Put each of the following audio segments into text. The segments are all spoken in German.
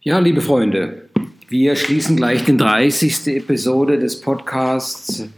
Ja, liebe Freunde, wir schließen gleich die 30. Episode des Podcasts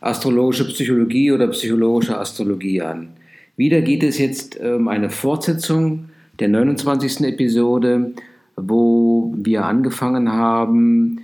Astrologische Psychologie oder Psychologische Astrologie an. Wieder geht es jetzt um eine Fortsetzung der 29. Episode, wo wir angefangen haben,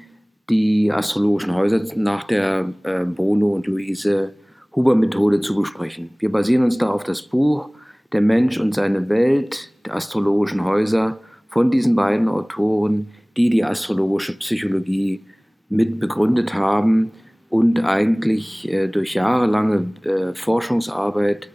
die astrologischen Häuser nach der äh, Bruno und Luise Huber Methode zu besprechen. Wir basieren uns da auf das Buch Der Mensch und seine Welt der astrologischen Häuser von diesen beiden Autoren, die die astrologische Psychologie mit begründet haben und eigentlich äh, durch jahrelange äh, Forschungsarbeit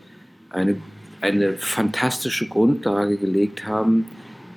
eine, eine fantastische Grundlage gelegt haben,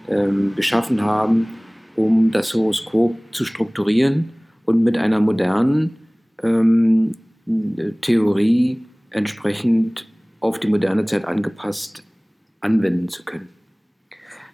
ähm, geschaffen haben, um das Horoskop zu strukturieren und mit einer modernen ähm, Theorie entsprechend auf die moderne Zeit angepasst anwenden zu können.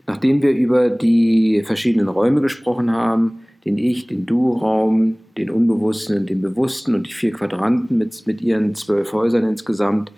Nachdem wir über die verschiedenen Räume gesprochen haben, den Ich, den Du-Raum, den Unbewussten und den Bewussten und die vier Quadranten mit, mit ihren zwölf Häusern insgesamt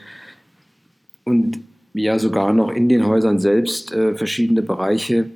und ja sogar noch in den Häusern selbst äh, verschiedene Bereiche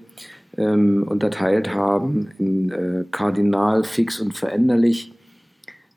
ähm, unterteilt haben in äh, kardinal, fix und veränderlich,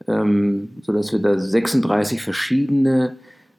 ähm, sodass wir da 36 verschiedene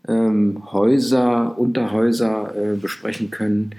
ähm, Häuser, Unterhäuser äh, besprechen können.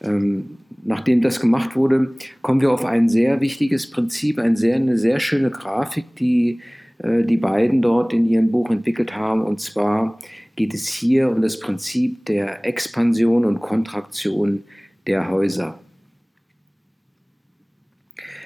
Ähm, nachdem das gemacht wurde, kommen wir auf ein sehr wichtiges Prinzip, ein sehr, eine sehr schöne Grafik, die äh, die beiden dort in ihrem Buch entwickelt haben. Und zwar geht es hier um das Prinzip der Expansion und Kontraktion der Häuser.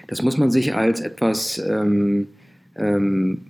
Das muss man sich als etwas, ähm, ähm,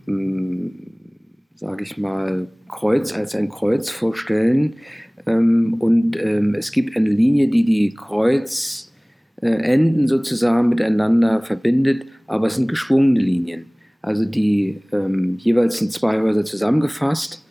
sage ich mal, Kreuz, als ein Kreuz vorstellen, und ähm, es gibt eine Linie, die die Kreuzenden sozusagen miteinander verbindet, aber es sind geschwungene Linien. Also die ähm, jeweils sind zwei Häuser zusammengefasst,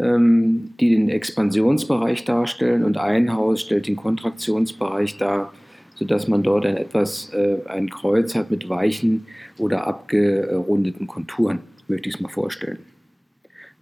die den Expansionsbereich darstellen und ein Haus stellt den Kontraktionsbereich dar, sodass man dort ein etwas äh, ein Kreuz hat mit weichen oder abgerundeten Konturen, möchte ich es mal vorstellen.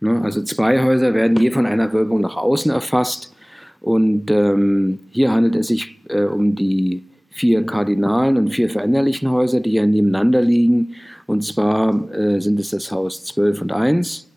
Ne? Also zwei Häuser werden je von einer Wölbung nach außen erfasst und ähm, hier handelt es sich äh, um die vier kardinalen und vier veränderlichen Häuser, die ja nebeneinander liegen. Und zwar äh, sind es das Haus 12 und 1,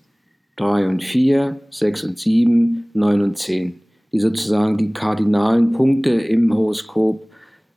3 und 4, 6 und 7, 9 und 10, die sozusagen die kardinalen Punkte im Horoskop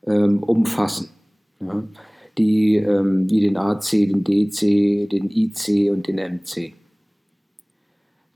ähm, umfassen. Ja? Die, ähm, die den AC, den DC, den IC und den MC.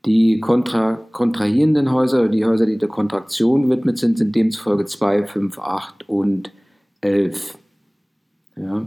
Die kontra, kontrahierenden Häuser oder die Häuser, die der Kontraktion gewidmet sind, sind demzufolge 2, 5, 8 und 11. Ja.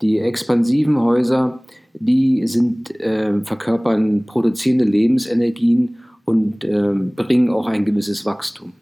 Die expansiven Häuser, die sind, äh, verkörpern produzierende Lebensenergien und äh, bringen auch ein gewisses Wachstum.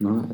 Ja.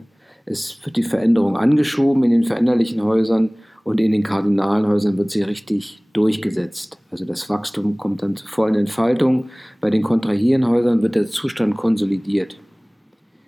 Es wird die Veränderung angeschoben in den veränderlichen Häusern und in den kardinalen Häusern wird sie richtig durchgesetzt. Also das Wachstum kommt dann zur vollen Entfaltung. Bei den kontrahierenden Häusern wird der Zustand konsolidiert.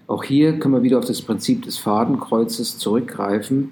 Auch hier können wir wieder auf das Prinzip des Fadenkreuzes zurückgreifen,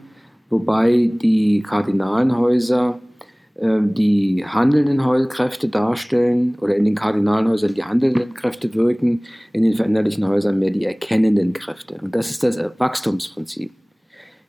wobei die kardinalen Häuser äh, die handelnden Kräfte darstellen oder in den kardinalen Häusern die handelnden Kräfte wirken, in den veränderlichen Häusern mehr die erkennenden Kräfte. Und das ist das Wachstumsprinzip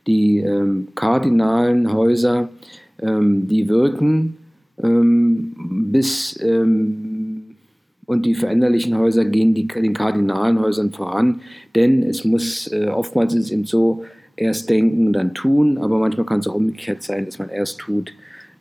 die ähm, kardinalen Häuser, ähm, die wirken ähm, bis ähm, und die veränderlichen Häuser gehen die, den kardinalen Häusern voran, denn es muss äh, oftmals ist es eben so, erst denken, dann tun, aber manchmal kann es auch umgekehrt sein, dass man erst tut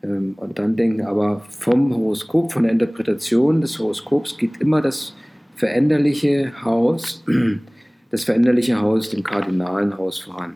ähm, und dann denken. Aber vom Horoskop, von der Interpretation des Horoskops geht immer das veränderliche Haus, das veränderliche Haus dem kardinalen Haus voran.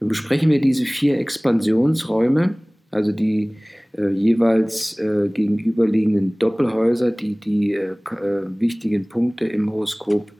Nun besprechen wir diese vier Expansionsräume, also die äh, jeweils äh, gegenüberliegenden Doppelhäuser, die die äh, äh wichtigen Punkte im Horoskop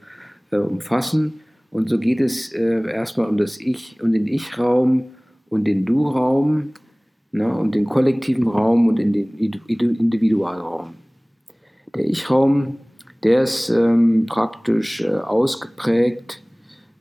äh, umfassen. Und so geht es äh, erstmal um das Ich und den Ich-Raum und den Du-Raum ne, und den kollektiven Raum und in den Individualraum. Der Ich-Raum, der ist ähm, praktisch ausgeprägt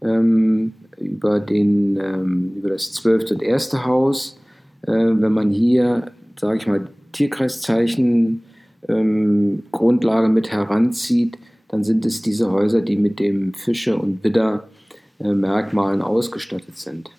ähm, über, den, ähm, über das zwölfte und erste Haus. Äh, wenn man hier, sage ich mal, Tierkreiszeichen ähm, Grundlage mit heranzieht, dann sind es diese Häuser, die mit dem Fische- und Widder-Merkmalen ausgestattet sind.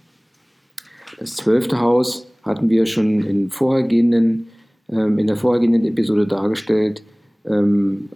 Das zwölfte Haus hatten wir schon in, vorhergehenden, ähm, in der vorhergehenden Episode dargestellt, ähm,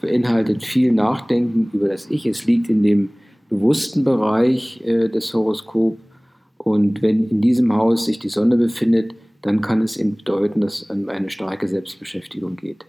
beinhaltet viel Nachdenken über das Ich. Es liegt in dem bewussten Bereich äh, des Horoskops. Und wenn in diesem Haus sich die Sonne befindet, dann kann es eben bedeuten, dass es um eine starke Selbstbeschäftigung geht.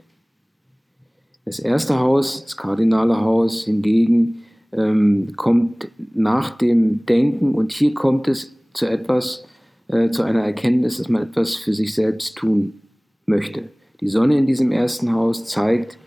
Das erste Haus, das kardinale Haus hingegen, ähm, kommt nach dem Denken und hier kommt es zu etwas, äh, zu einer Erkenntnis, dass man etwas für sich selbst tun möchte. Die Sonne in diesem ersten Haus zeigt,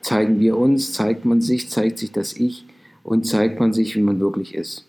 zeigen wir uns, zeigt man sich, zeigt sich das Ich und zeigt man sich, wie man wirklich ist.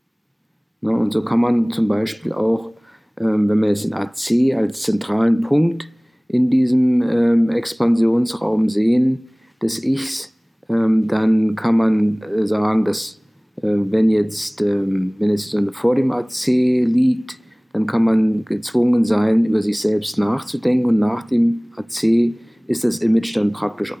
Ne, und so kann man zum Beispiel auch, ähm, wenn wir jetzt den AC als zentralen Punkt in diesem ähm, Expansionsraum sehen des Ichs, ähm, dann kann man äh, sagen, dass äh, wenn jetzt, wenn jetzt vor dem AC liegt, dann kann man gezwungen sein, über sich selbst nachzudenken und nach dem AC ist das Image dann praktisch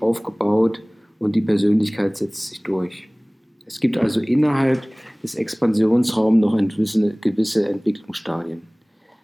aufgebaut und die Persönlichkeit setzt sich durch. Es gibt also innerhalb des Expansionsraums noch gewisse, Entwicklungsstadien.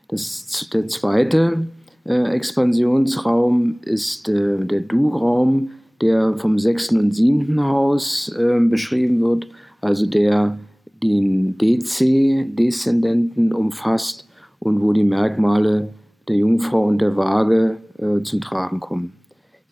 Das, der zweite äh, Expansionsraum ist äh, der Du-Raum, der vom sechsten und siebten Haus äh, beschrieben wird, also der den DC-Deszendenten umfasst und wo die Merkmale der Jungfrau und der Waage äh, zum Tragen kommen.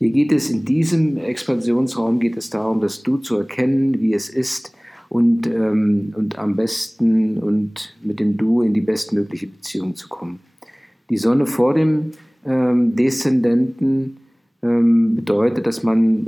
Hier geht es in diesem Expansionsraum geht es darum, das Du zu erkennen, wie es ist und, ähm, und am besten und mit dem Du in die bestmögliche Beziehung zu kommen. Die Sonne vor dem ähm, Deszendenten ähm, bedeutet, dass man,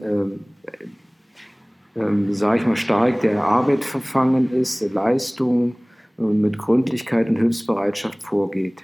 äh, äh, sage ich mal, stark der Arbeit verfangen ist, der Leistung äh, mit Gründlichkeit und Hilfsbereitschaft vorgeht.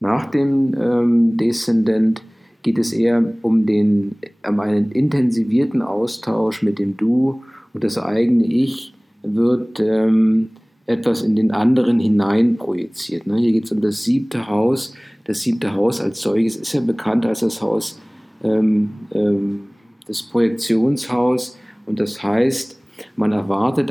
Nach dem ähm, Deszendent geht es eher um, den, um einen intensivierten Austausch mit dem Du und das eigene Ich wird ähm, etwas in den anderen hinein projiziert. Ne? Hier geht es um das siebte Haus. Das siebte Haus als solches ist ja bekannt als das Haus, ähm, ähm, das Projektionshaus und das heißt, man erwartet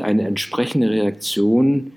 eine entsprechende Reaktion,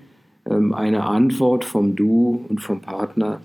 ähm, eine Antwort vom Du und vom Partner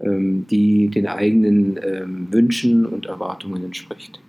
die den eigenen ähm, Wünschen und Erwartungen entspricht.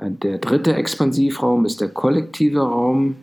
Der dritte Expansivraum ist der kollektive Raum,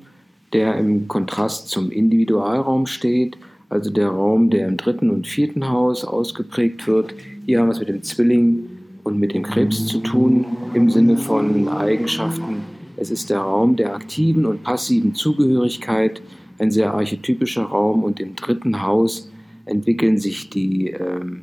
der im Kontrast zum Individualraum steht, also der Raum, der im dritten und vierten Haus ausgeprägt wird. Hier haben wir es mit dem Zwilling und mit dem Krebs zu tun im Sinne von Eigenschaften. Es ist der Raum der aktiven und passiven Zugehörigkeit, ein sehr archetypischer Raum und im dritten Haus entwickeln sich die, ähm,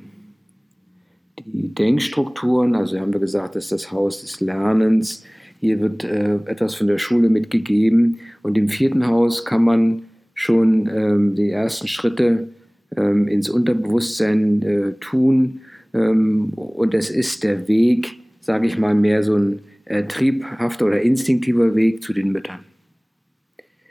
die Denkstrukturen. Also haben wir gesagt, das ist das Haus des Lernens. Hier wird äh, etwas von der Schule mitgegeben. Und im vierten Haus kann man schon ähm, die ersten Schritte ähm, ins Unterbewusstsein äh, tun. Ähm, und es ist der Weg, sage ich mal, mehr so ein äh, triebhafter oder instinktiver Weg zu den Müttern.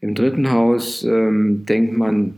Im dritten Haus ähm, denkt man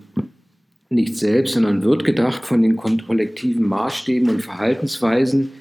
nicht selbst, sondern wird gedacht von den kollektiven Maßstäben und Verhaltensweisen.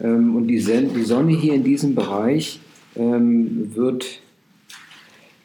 Ähm, und die Sonne hier in diesem Bereich ähm, wird,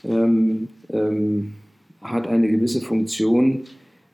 ähm, hat eine gewisse Funktion,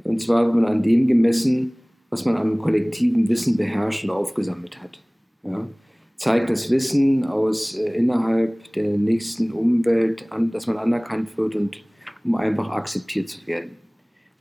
und zwar wird man an dem gemessen, was man am kollektiven Wissen beherrscht und aufgesammelt hat. Ja? Zeigt das Wissen aus äh, innerhalb der nächsten Umwelt, an, dass man anerkannt wird und um einfach akzeptiert zu werden.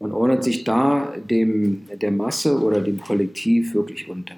Man ordnet sich da dem, der Masse oder dem Kollektiv wirklich unter.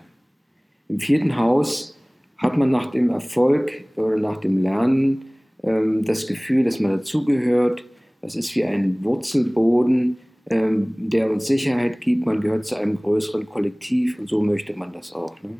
Im vierten Haus hat man nach dem Erfolg oder nach dem Lernen ähm, das Gefühl, dass man dazugehört. Das ist wie ein Wurzelboden, ähm, der uns Sicherheit gibt. Man gehört zu einem größeren Kollektiv und so möchte man das auch. Ne?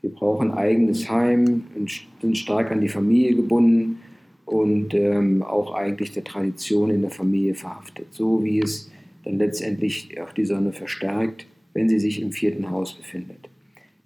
Wir brauchen ein eigenes Heim, sind stark an die Familie gebunden und ähm, auch eigentlich der Tradition in der Familie verhaftet, so wie es dann letztendlich auch die Sonne verstärkt, wenn sie sich im vierten Haus befindet.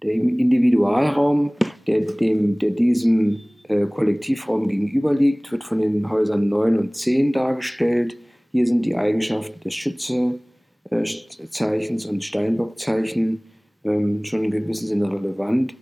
Der Individualraum, der, dem, der diesem äh, Kollektivraum gegenüberliegt, wird von den Häusern 9 und 10 dargestellt. Hier sind die Eigenschaften des Schütze-Zeichens und Steinbock-Zeichen ähm, schon in gewissem Sinne relevant.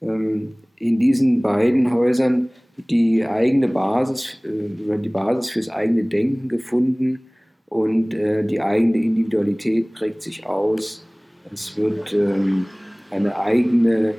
Ähm, in diesen beiden Häusern die eigene Basis, äh, die Basis fürs eigene Denken gefunden und äh, die eigene Individualität prägt sich aus. Es wird ähm, eine eigene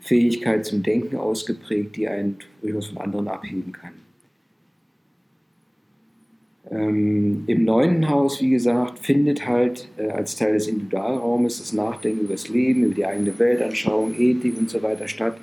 Fähigkeit zum Denken ausgeprägt, die einen durchaus von anderen abheben kann. Ähm, Im neunten Haus, wie gesagt, findet halt äh, als Teil des Individualraumes das Nachdenken über das Leben, über die eigene Weltanschauung, Ethik und so weiter statt.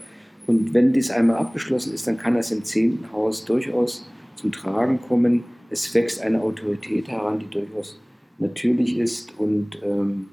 Und wenn dies einmal abgeschlossen ist, dann kann das im zehnten Haus durchaus zum Tragen kommen. Es wächst eine Autorität heran, die durchaus natürlich ist und ähm,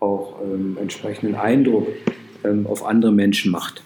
auch ähm, entsprechenden Eindruck ähm, auf andere Menschen macht.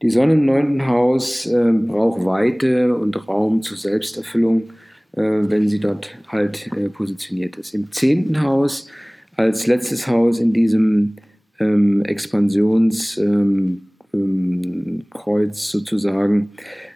Die Sonne im neunten Haus äh, braucht Weite und Raum zur Selbsterfüllung, äh, wenn sie dort halt äh, positioniert ist. Im zehnten Haus, als letztes Haus in diesem ähm, Expansionskreuz ähm, ähm, sozusagen,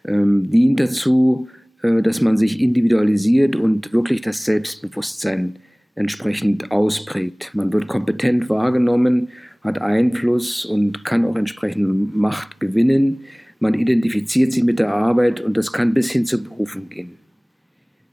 ähm, dient dazu, äh, dass man sich individualisiert und wirklich das Selbstbewusstsein entsprechend ausprägt. Man wird kompetent wahrgenommen hat Einfluss und kann auch entsprechend Macht gewinnen. Man identifiziert sich mit der Arbeit und das kann bis hin zur Berufung gehen.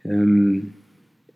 Ähm,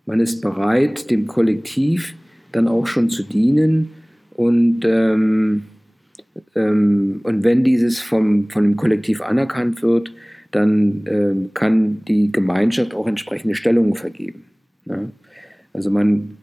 man ist bereit, dem Kollektiv dann auch schon zu dienen und, ähm, ähm, und wenn dieses vom, von dem Kollektiv anerkannt wird, dann ähm, kann die Gemeinschaft auch entsprechende Stellungen vergeben. Ja? Also man,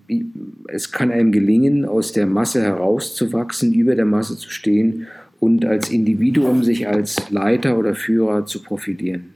es kann einem gelingen, aus der Masse herauszuwachsen, über der Masse zu stehen und als Individuum sich als Leiter oder Führer zu profilieren.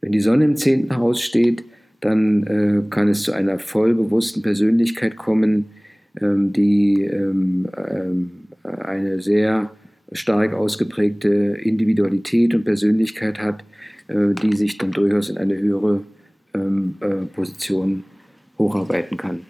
Wenn die Sonne im zehnten Haus steht, dann äh, kann es zu einer vollbewussten Persönlichkeit kommen, ähm, die ähm, äh, eine sehr stark ausgeprägte Individualität und Persönlichkeit hat, äh, die sich dann durchaus in eine höhere ähm, äh, Position hocharbeiten kann.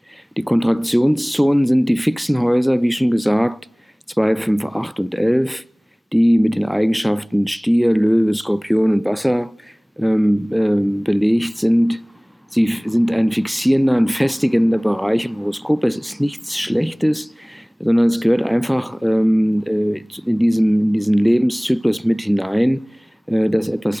Die Kontraktionszonen sind die fixen Häuser, wie schon gesagt, 2, 5, 8 und 11, die mit den Eigenschaften Stier, Löwe, Skorpion und Wasser ähm, äh, belegt sind. Sie sind ein fixierender, ein festigender Bereich im Horoskop. Es ist nichts Schlechtes, sondern es gehört einfach ähm, äh, in, diesem, in diesen Lebenszyklus mit hinein, äh, dass etwas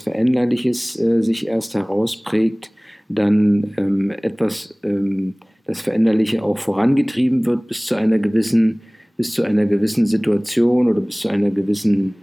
Veränderliches äh, sich erst herausprägt dann ähm, etwas, ähm, das Veränderliche auch vorangetrieben wird bis zu einer gewissen, bis zu einer gewissen Situation oder bis zu einer gewissen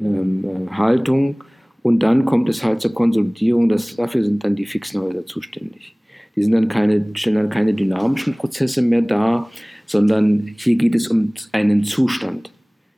ähm, äh, Haltung. Und dann kommt es halt zur Konsolidierung, das, dafür sind dann die fixen Häuser zuständig. Die sind dann keine, stellen dann keine dynamischen Prozesse mehr dar, sondern hier geht es um einen Zustand.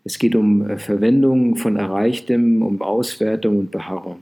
Es geht um äh, Verwendung von Erreichtem, um Auswertung und Beharrung.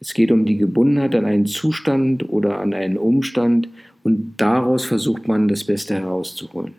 Es geht um die Gebundenheit an einen Zustand oder an einen Umstand und daraus versucht man das Beste herauszuholen.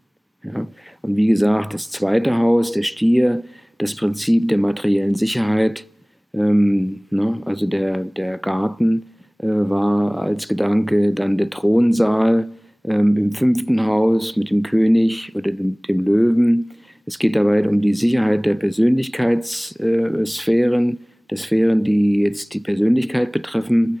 Ja? Und wie gesagt, das zweite Haus, der Stier, das Prinzip der materiellen Sicherheit, ähm, ne? also der, der Garten war als Gedanke, dann der Thronsaal ähm, im fünften Haus mit dem König oder dem, dem Löwen. Es geht dabei um die Sicherheit der Persönlichkeitssphären, der Sphären, die jetzt die Persönlichkeit betreffen.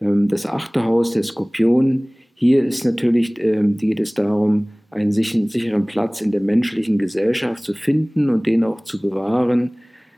Ähm, das achte Haus, der Skorpion. Hier ist natürlich, ähm, geht es darum, einen sicheren Platz in der menschlichen Gesellschaft zu finden und den auch zu bewahren.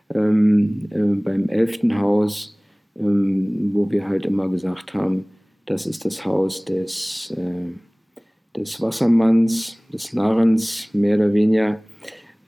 Äh, beim elften Haus, wo wir halt immer gesagt haben, das ist das Haus des, äh, des Wassermanns, des Narrens, mehr oder weniger.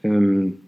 Ähm,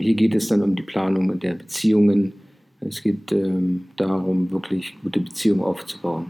hier geht es dann um die Planung der Beziehungen. Es geht ähm, darum, wirklich gute Beziehungen aufzubauen.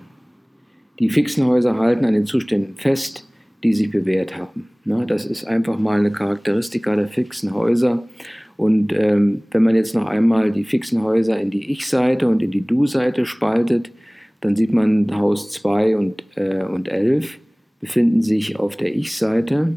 Die fixen Häuser halten an den Zuständen fest, die sich bewährt haben. Na, das ist einfach mal eine Charakteristika der fixen Häuser. Und ähm, wenn man jetzt noch einmal die fixen Häuser in die Ich-Seite und in die Du-Seite spaltet, dann sieht man Haus 2 und, äh, und 11 befinden sich auf der Ich-Seite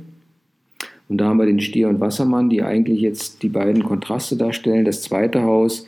und da haben wir den Stier und Wassermann, die eigentlich jetzt die beiden Kontraste darstellen. Das zweite Haus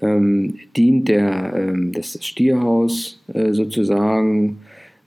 ähm, dient der, ähm, das Stierhaus äh, sozusagen,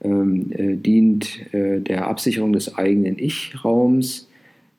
ähm, äh, dient äh, der Absicherung des eigenen Ich-Raums,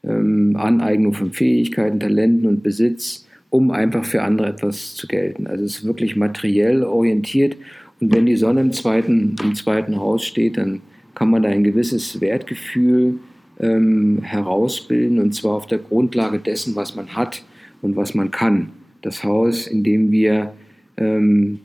ähm, Aneignung von Fähigkeiten, Talenten und Besitz, um einfach für andere etwas zu gelten. Also es ist wirklich materiell orientiert. Und wenn die Sonne im zweiten, im zweiten Haus steht, dann kann man da ein gewisses Wertgefühl ähm, herausbilden und zwar auf der Grundlage dessen, was man hat und was man kann. Das Haus, in dem wir ähm,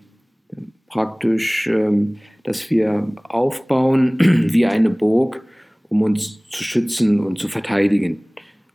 praktisch, ähm, dass wir aufbauen wie eine Burg, um uns zu schützen und zu verteidigen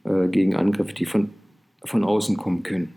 äh, gegen Angriffe, die von, von außen kommen können.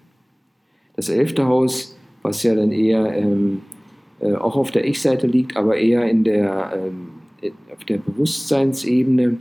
Das elfte Haus, was ja dann eher ähm, äh, auch auf der Ich-Seite liegt, aber eher in der, ähm, auf der Bewusstseinsebene.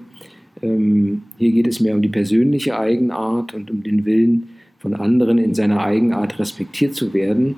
Ähm, hier geht es mehr um die persönliche Eigenart und um den Willen von anderen in seiner Eigenart respektiert zu werden.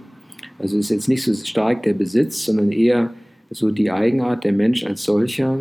Also ist jetzt nicht so stark der Besitz, sondern eher so die Eigenart der Mensch als solcher.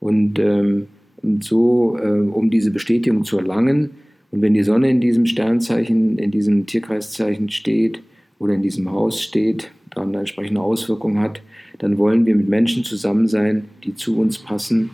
Und, ähm, und so, äh, um diese Bestätigung zu erlangen, und wenn die Sonne in diesem Sternzeichen, in diesem Tierkreiszeichen steht oder in diesem Haus steht, dann eine entsprechende Auswirkung hat, dann wollen wir mit Menschen zusammen sein, die zu uns passen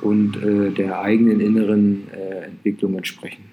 und äh, der eigenen inneren äh, Entwicklung entsprechen.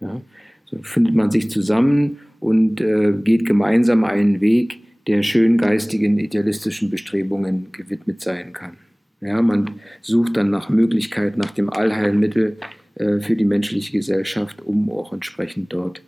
Ja? So findet man sich zusammen und äh, geht gemeinsam einen Weg, der schön geistigen, idealistischen Bestrebungen gewidmet sein kann. Ja, man sucht dann nach Möglichkeit, nach dem Allheilmittel äh, für die menschliche Gesellschaft, um auch entsprechend dort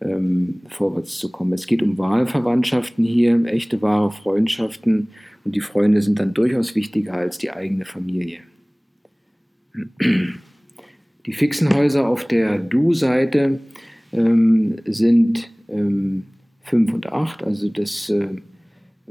ähm, vorwärts zu kommen. Es geht um wahre Verwandtschaften hier, echte wahre Freundschaften und die Freunde sind dann durchaus wichtiger als die eigene Familie. Die fixen Häuser auf der Du-Seite ähm, sind 5 ähm, und 8, also das äh,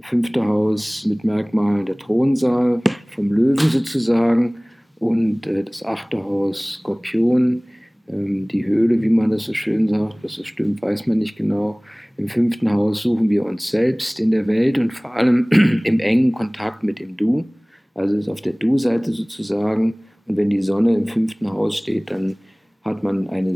fünfte Haus mit Merkmalen der Thronsaal vom Löwen sozusagen und äh, das achte Haus Skorpion ähm, die Höhle, wie man das so schön sagt, was das stimmt, weiß man nicht genau. Im fünften Haus suchen wir uns selbst in der Welt und vor allem im engen Kontakt mit dem Du. Also ist auf der Du-Seite sozusagen. Und wenn die Sonne im fünften Haus steht, dann hat man eine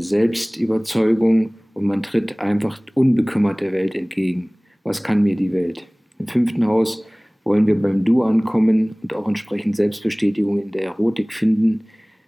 Selbstüberzeugung und man tritt einfach unbekümmert der Welt entgegen. Was kann mir die Welt? Im fünften Haus wollen wir beim Du ankommen und auch entsprechend Selbstbestätigung in der Erotik finden,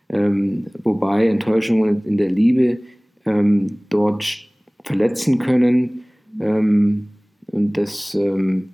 ähm, wobei Enttäuschungen in der Liebe ähm, dort verletzen können ähm, und das ähm,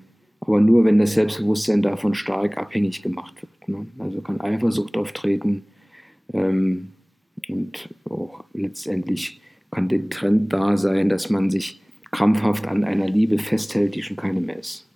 aber nur, wenn das Selbstbewusstsein davon stark abhängig gemacht wird. Ne? Also kann Eifersucht auftreten ähm, und auch letztendlich kann der Trend da sein, dass man sich krampfhaft an einer Liebe festhält, die schon keine mehr ist.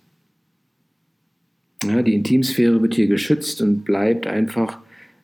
Ja, die Intimsphäre wird hier geschützt und bleibt einfach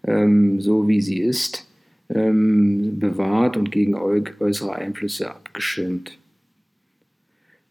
ähm, so wie sie ist, ähm, bewahrt und gegen äußere Einflüsse abgeschirmt.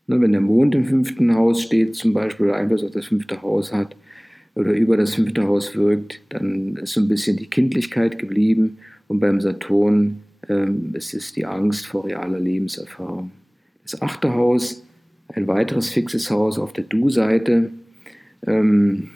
Ne, wenn der Mond im fünften Haus steht, zum Beispiel, oder Einfluss auf das fünfte Haus hat, oder über das fünfte Haus wirkt, dann ist so ein bisschen die Kindlichkeit geblieben und beim Saturn ähm, ist es die Angst vor realer Lebenserfahrung. Das achte Haus, ein weiteres fixes Haus auf der Du-Seite, ähm,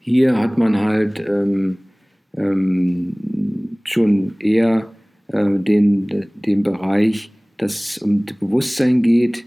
hier hat man halt ähm, ähm, schon eher äh, den, den Bereich, dass es um das Bewusstsein geht.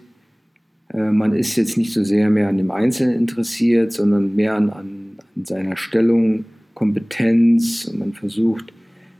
Äh, man ist jetzt nicht so sehr mehr an dem Einzelnen interessiert, sondern mehr an, an, an seiner Stellung, Kompetenz und man versucht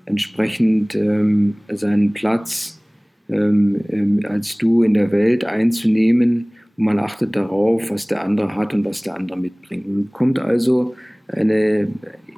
entsprechend ähm, seinen Platz ähm, ähm, als du in der Welt einzunehmen und man achtet darauf, was der andere hat und was der andere mitbringt. Man kommt also eine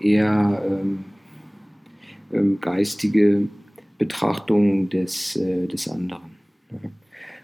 eher ähm, ähm, geistige Betrachtung des, äh, des anderen.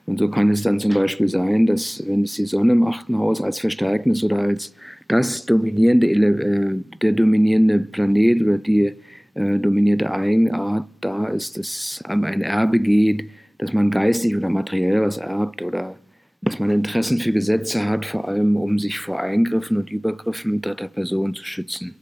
Und so kann es dann zum Beispiel sein, dass wenn es die Sonne im achten Haus als Verstärknis oder als das dominierende, äh, der dominierende Planet oder die äh, dominierte Eigenart da ist, dass einem ein Erbe geht, dass man geistig oder materiell was erbt oder dass man Interessen für Gesetze hat, vor allem um sich vor Eingriffen und Übergriffen dritter Personen zu schützen.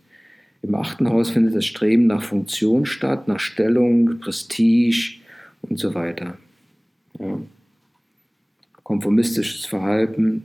Im achten Haus findet das Streben nach Funktion statt, nach Stellung, Prestige und so weiter. Ja. Konformistisches Verhalten.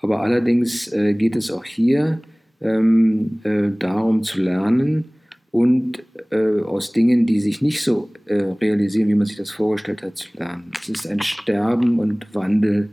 Aber allerdings äh, geht es auch hier ähm, äh, darum zu lernen und äh, aus Dingen, die sich nicht so äh, realisieren, wie man sich das vorgestellt hat, zu lernen. Es ist ein Sterben und Wandel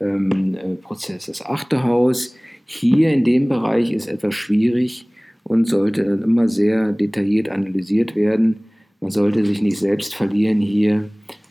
ähm, äh, Prozess. Das achte Haus hier in dem Bereich ist etwas schwierig und sollte dann immer sehr detailliert analysiert werden. Man sollte sich nicht selbst verlieren hier,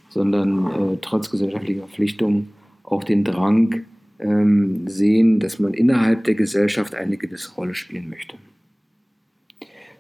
sondern äh, trotz gesellschaftlicher Verpflichtungen auch den Drang ähm, sehen, dass man innerhalb der Gesellschaft eine gewisse Rolle spielen möchte.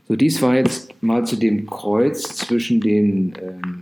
So, dies war jetzt mal zu dem Kreuz zwischen den, ähm,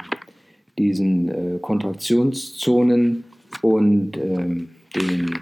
diesen äh, Kontraktionszonen und ähm, den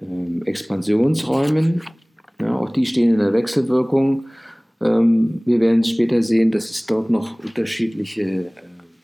ähm, Expansionsräumen. Ja, auch die stehen in der Wechselwirkung. Ähm, wir werden später sehen, dass es dort noch unterschiedliche äh,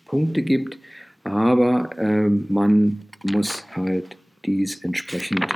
Punkte gibt, aber äh, man muss halt dies entsprechend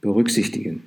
berücksichtigen.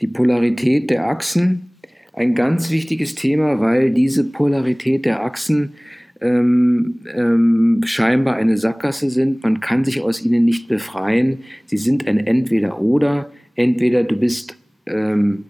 Die Polarität der Achsen, ein ganz wichtiges Thema, weil diese Polarität der Achsen ähm, ähm, scheinbar eine Sackgasse sind. Man kann sich aus ihnen nicht befreien. Sie sind ein Entweder-Oder. Entweder du bist ähm,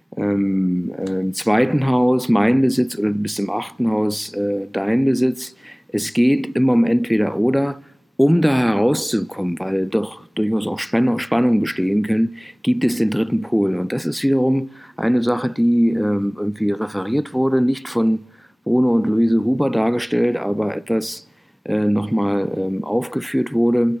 ähm, äh, im zweiten Haus mein Besitz oder du bist im achten Haus äh, dein Besitz. Es geht immer um Entweder-Oder. Um da herauszukommen, weil doch durchaus auch Spannungen bestehen können, gibt es den dritten Pol. Und das ist wiederum eine Sache, die ähm, irgendwie referiert wurde, nicht von Bruno und Luise Huber dargestellt, aber etwas äh, nochmal ähm, aufgeführt wurde.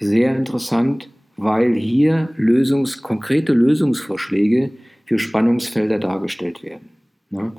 Sehr interessant, weil hier Lösungs-, konkrete Lösungsvorschläge für Spannungsfelder dargestellt werden. Ne?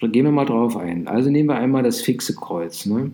Gehen wir mal drauf ein. Also nehmen wir einmal das fixe Kreuz. Ne?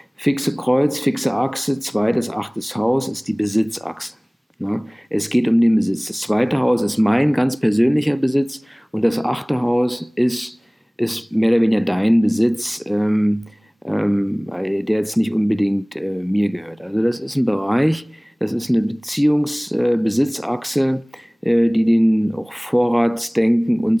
Fixe Kreuz, fixe Achse, zweites, achtes Haus ist die Besitzachse. Ne? Es geht um den Besitz. Das zweite Haus ist mein ganz persönlicher Besitz und das achte Haus ist ist mehr oder weniger dein Besitz, ähm, ähm, der jetzt nicht unbedingt äh, mir gehört. Also das ist ein Bereich, das ist eine Beziehungsbesitzachse, äh, äh, die den auch Vorratsdenken und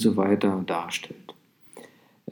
so weiter darstellt.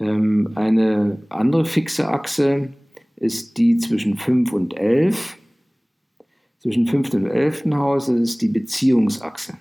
Ähm, eine andere fixe Achse ist die zwischen 5 und 11. Zwischen 5. und 11. Haus ist die Beziehungsachse.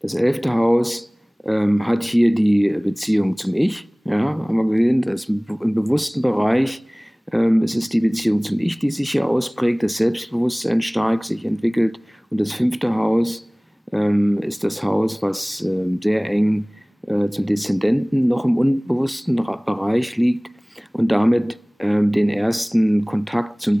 Das 11. Haus ähm, hat hier die Beziehung zum Ich. Ja, haben wir gesehen, dass im bewussten Bereich ähm, es ist die Beziehung zum Ich, die sich hier ausprägt, das Selbstbewusstsein stark sich entwickelt. Und das fünfte Haus ähm, ist das Haus, was äh, sehr eng äh, zum Deszendenten noch im unbewussten Bereich liegt und damit ähm, den ersten Kontakt zum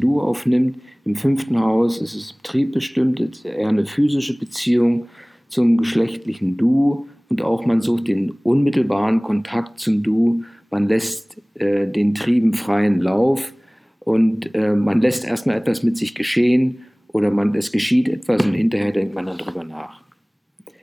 Du aufnimmt. Im fünften Haus ist es triebbestimmt, eher eine physische Beziehung zum geschlechtlichen Du und auch man sucht den unmittelbaren Kontakt zum Du, man lässt äh, den Trieben freien Lauf und äh, man lässt erstmal etwas mit sich geschehen oder man, es geschieht etwas und hinterher denkt man dann drüber nach.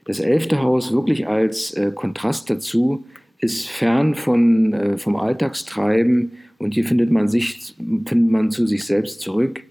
Das elfte Haus wirklich als äh, Kontrast dazu ist fern von, äh, vom Alltagstreiben und hier findet man, sich, findet man zu sich selbst zurück.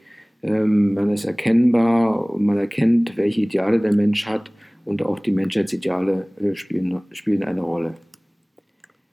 Ähm, man ist erkennbar und man erkennt, welche Ideale der Mensch hat und auch die Menschheitsideale äh, spielen, spielen eine Rolle.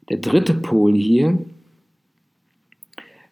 Der dritte Pol hier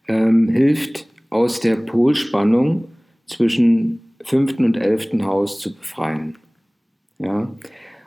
ähm, hilft aus der Polspannung zwischen fünften und elften Haus zu befreien. Ja?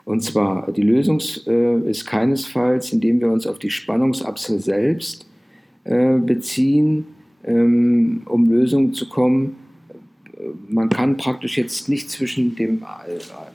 Und zwar, die Lösung äh, ist keinesfalls, indem wir uns auf die Spannungsachse selbst äh, beziehen, ähm, um Lösungen zu kommen, man kann praktisch jetzt nicht zwischen dem,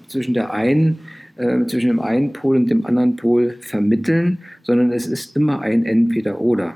zwischen der einen, äh, zwischen dem einen Pol und dem anderen Pol vermitteln, sondern es ist immer ein Entweder-Oder.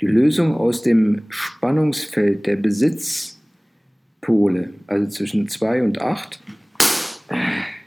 Die Lösung aus dem Spannungsfeld der Besitzpole, also zwischen 2 und 8,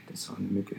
das war eine Mücke.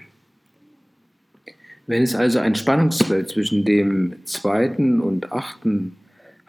Wenn es also ein Spannungsfeld zwischen dem zweiten und achten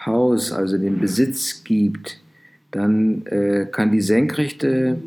Haus, also dem Besitz gibt, dann äh, kann die senkrechte,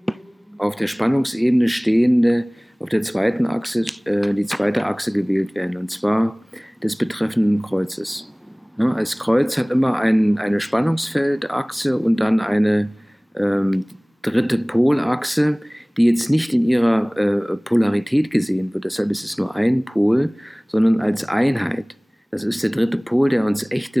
auf der Spannungsebene stehende, auf der zweiten Achse, äh, die zweite Achse gewählt werden, und zwar des betreffenden Kreuzes. Ne, als Kreuz hat immer ein, eine Spannungsfeldachse und dann eine ähm, dritte Polachse, die jetzt nicht in ihrer äh, Polarität gesehen wird, deshalb ist es nur ein Pol, sondern als Einheit. Das ist der dritte Pol, der uns echte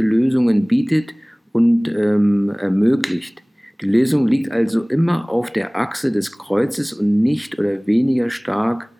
Lösungen bietet und ähm, ermöglicht. Die Lösung liegt also immer auf der Achse des Kreuzes und nicht oder weniger stark,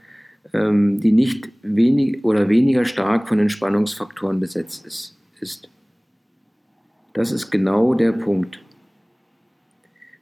ähm, die nicht wenig oder weniger stark von den Spannungsfaktoren besetzt ist, ist. Das ist genau der Punkt.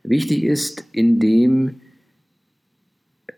Wichtig ist, indem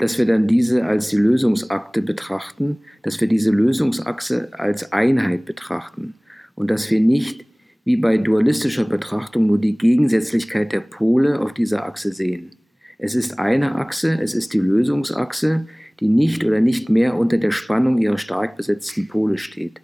dass wir dann diese als die Lösungsakte betrachten, dass wir diese Lösungsachse als Einheit betrachten und dass wir nicht wie bei dualistischer Betrachtung nur die Gegensätzlichkeit der Pole auf dieser Achse sehen. Es ist eine Achse, es ist die Lösungsachse, die nicht oder nicht mehr unter der Spannung ihrer stark besetzten Pole steht.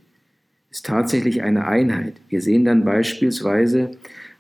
Es ist tatsächlich eine Einheit. Wir sehen dann beispielsweise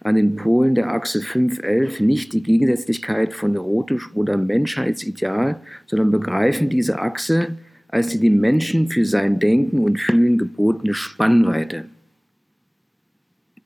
an den Polen der Achse 511 nicht die Gegensätzlichkeit von erotisch oder Menschheitsideal, sondern begreifen diese Achse als die dem Menschen für sein Denken und Fühlen gebotene Spannweite.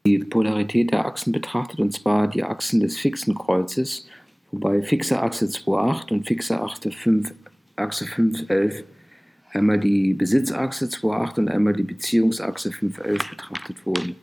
Die Polarität der Achsen betrachtet, und zwar die Achsen des fixen Kreuzes, wobei fixe Achse 2,8 und fixe Achse 5, Achse 5,11 einmal die Besitzachse 2,8 und einmal die Beziehungsachse 5,11 betrachtet wurden.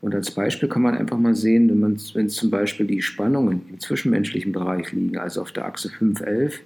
Und als Beispiel kann man einfach mal sehen, wenn, man, wenn zum Beispiel die Spannungen im zwischenmenschlichen Bereich liegen, also auf der Achse 5,11,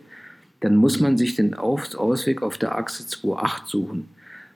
dann muss man sich den Ausweg auf der Achse 2,8 suchen.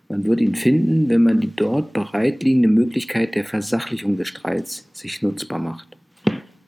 Man wird ihn finden, wenn man die dort bereitliegende Möglichkeit der Versachlichung des Streits sich nutzbar macht.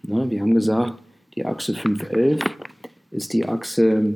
Na, wir haben gesagt, die Achse 5,11 ist die Achse,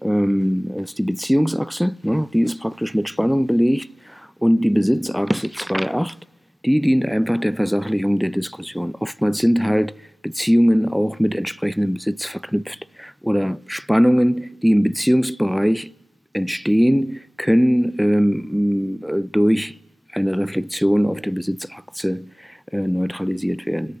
ähm, ist die Beziehungsachse, ne? die ist praktisch mit Spannung belegt und die Besitzachse 2,8 die dient einfach der Versachlichung der Diskussion. Oftmals sind halt Beziehungen auch mit entsprechendem Besitz verknüpft oder Spannungen, die im Beziehungsbereich entstehen, können ähm, durch eine Reflexion auf der Besitzachse äh, neutralisiert werden.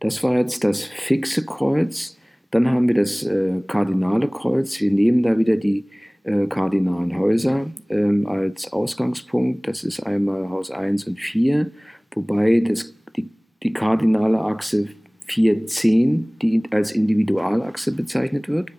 Das war jetzt das fixe Kreuz. Dann haben wir das äh, kardinale Kreuz. Wir nehmen da wieder die äh, kardinalen Häuser ähm, als Ausgangspunkt. Das ist einmal Haus 1 und 4, wobei das, die, die kardinale Achse 410, die als Individualachse bezeichnet wird,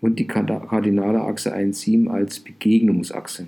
und die kardinale Achse 1,7 als Begegnungsachse.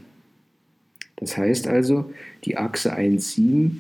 Das heißt also, die Achse 1,7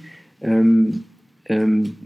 ähm, ähm,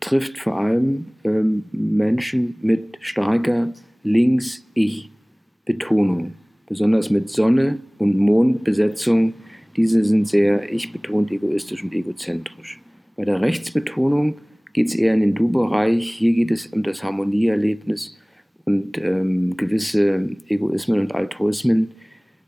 trifft vor allem ähm, Menschen mit starker Links-Ich-Betonung besonders mit Sonne und Mondbesetzung. Diese sind sehr ich-betont, egoistisch und egozentrisch. Bei der Rechtsbetonung geht es eher in den Du-Bereich. Hier geht es um das Harmonieerlebnis und ähm, gewisse Egoismen und Altruismen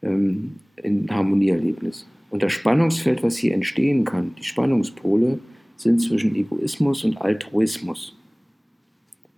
ähm, in Harmonieerlebnis. Und das Spannungsfeld, was hier entstehen kann, die Spannungspole, sind zwischen Egoismus und Altruismus.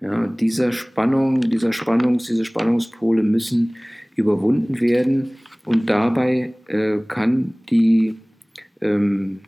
Ja, dieser Spannung, dieser Spannungs, diese Spannungspole müssen überwunden werden. Und dabei äh, kann die, ähm,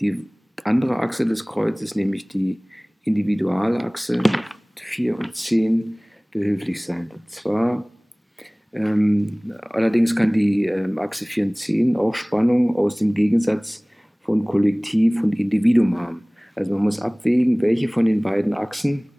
die andere Achse des Kreuzes, nämlich die Individualachse 4 und 10, behilflich sein. Und zwar ähm, allerdings kann die ähm, Achse 4 und 10 auch Spannung aus dem Gegensatz von Kollektiv und Individuum haben. Also man muss abwägen, welche von den beiden Achsen,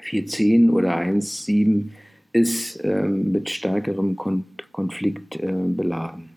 410 oder 1,7, ist ähm, mit stärkerem Kon Konflikt äh, beladen.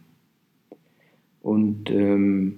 Und ähm,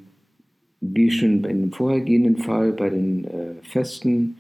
wie schon in dem vorhergehenden Fall bei den äh, festen,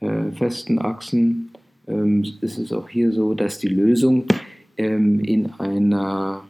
äh, festen Achsen ist es auch hier so, dass die Lösung ähm, in einer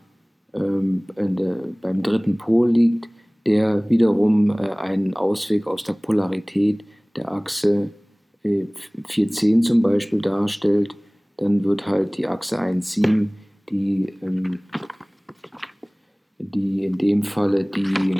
ähm, in der, beim dritten Pol liegt, der wiederum äh, einen Ausweg aus der Polarität der Achse 410 äh, zum Beispiel darstellt. Dann wird halt die Achse 1,7, die, ähm, die in dem Falle die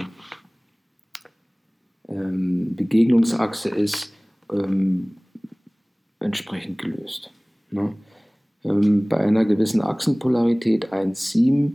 ähm, Begegnungsachse ist, ähm, entsprechend gelöst. Ne? Ähm, bei einer gewissen Achsenpolarität 1,7,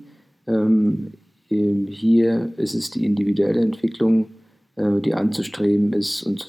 ähm, hier ist es die individuelle Entwicklung, äh, die anzustreben ist, um, zu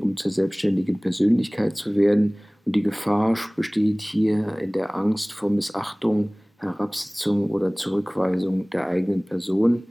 um zur selbstständigen Persönlichkeit zu werden und die Gefahr besteht hier in der Angst vor Missachtung, Herabsetzung oder Zurückweisung der eigenen Person,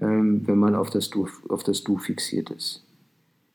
ähm, wenn man auf das, du, auf das Du fixiert ist.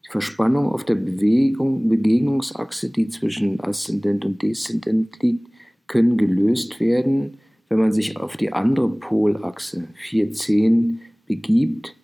Verspannung auf der Bewegung, Begegnungsachse, die zwischen Aszendent und Deszendent liegt, können gelöst werden, wenn man sich auf die andere Polachse 410 begibt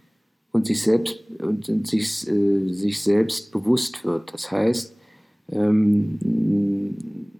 und sich selbst, und sich, äh, sich selbst bewusst wird. Das heißt, ähm,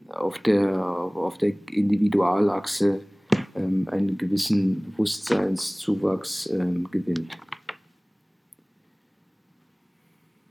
auf, der, auf der Individualachse ähm, einen gewissen Bewusstseinszuwachs ähm, gewinnt.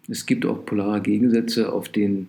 Es gibt auch polare Gegensätze auf den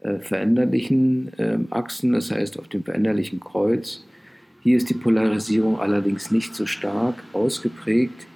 äh, veränderlichen äh, Achsen, das heißt auf dem veränderlichen Kreuz. Hier ist die Polarisierung allerdings nicht so stark ausgeprägt,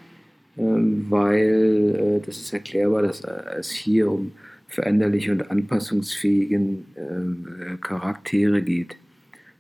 äh, weil äh, das ist erklärbar, dass es hier um veränderliche und anpassungsfähigen äh, Charaktere geht.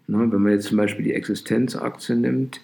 Ne, wenn man jetzt zum Beispiel die Existenzachse nimmt,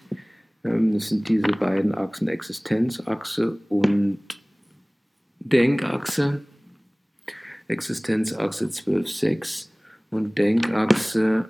ähm, das sind diese beiden Achsen Existenzachse und Denkachse, Existenzachse 12,6 und Denkachse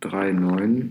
3,9.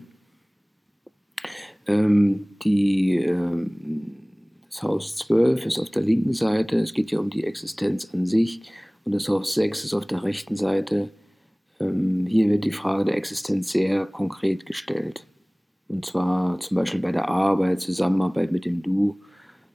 Ähm, die, ähm, das Haus 12 ist auf der linken Seite, es geht ja um die Existenz an sich, und das Haus 6 ist auf der rechten Seite. Ähm, hier wird die Frage der Existenz sehr konkret gestellt. Und zwar zum Beispiel bei der Arbeit, Zusammenarbeit mit dem Du.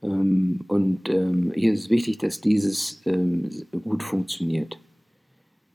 Ähm, und ähm, hier ist wichtig, dass dieses ähm, gut funktioniert.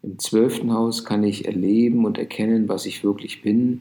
Im zwölften Haus kann ich erleben und erkennen, was ich wirklich bin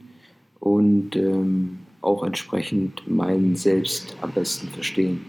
und auch entsprechend mein Selbst am besten verstehen.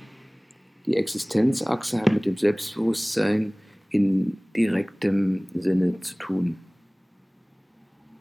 Die Existenzachse hat mit dem Selbstbewusstsein in direktem Sinne zu tun.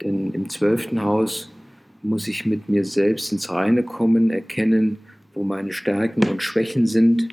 Denn im zwölften Haus muss ich mit mir selbst ins Reine kommen, erkennen, wo meine Stärken und Schwächen sind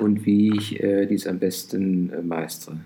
und wie ich äh, dies am besten äh, meistere.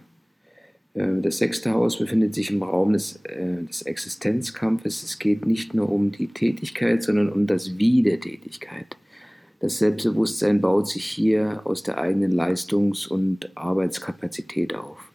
Äh, das sechste Haus befindet sich im Raum des, äh, des Existenzkampfes. Es geht nicht nur um die Tätigkeit, sondern um das Wie der Tätigkeit. Das Selbstbewusstsein baut sich hier aus der eigenen Leistungs- und Arbeitskapazität auf.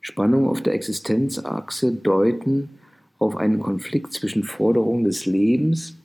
Spannungen auf der Existenzachse deuten auf einen Konflikt zwischen Forderungen des Lebens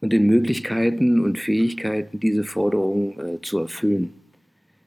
und den Möglichkeiten und Fähigkeiten, diese Forderungen äh, zu erfüllen.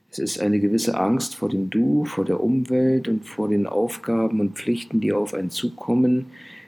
Es ist eine gewisse Angst vor dem Du, vor der Umwelt und vor den Aufgaben und Pflichten, die auf einen zukommen,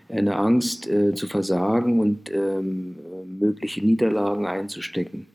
eine Angst äh, zu versagen und ähm, mögliche Niederlagen einzustecken,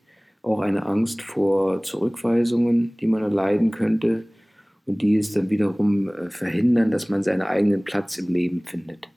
auch eine Angst vor Zurückweisungen, die man erleiden könnte und die es dann wiederum äh, verhindern, dass man seinen eigenen Platz im Leben findet.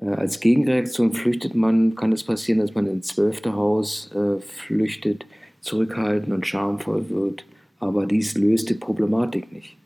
Äh, als Gegenreaktion flüchtet man, kann es passieren, dass man ins zwölfte Haus äh, flüchtet, zurückhaltend und schamvoll wird, aber dies löst die Problematik nicht.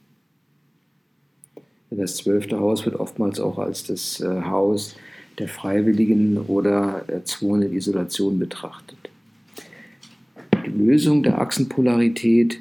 Das zwölfte Haus wird oftmals auch als das äh, Haus der freiwilligen oder erzwungenen Isolation betrachtet. Die Lösung der Achsenpolarität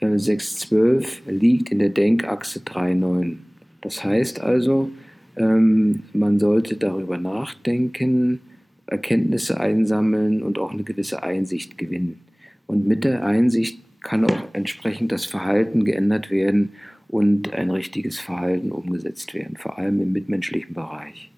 äh, 612 liegt in der Denkachse 3,9. Das heißt also, ähm, man sollte darüber nachdenken, Erkenntnisse einsammeln und auch eine gewisse Einsicht gewinnen. Und mit der Einsicht kann auch entsprechend das Verhalten geändert werden und ein richtiges Verhalten umgesetzt werden, vor allem im mitmenschlichen Bereich.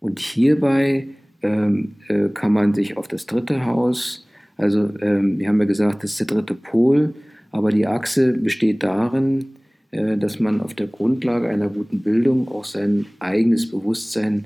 Und hierbei ähm, äh, kann man sich auf das dritte Haus, also ähm, wir haben ja gesagt, das ist der dritte Pol, aber die Achse besteht darin, dass man auf der Grundlage einer guten Bildung auch sein eigenes Bewusstsein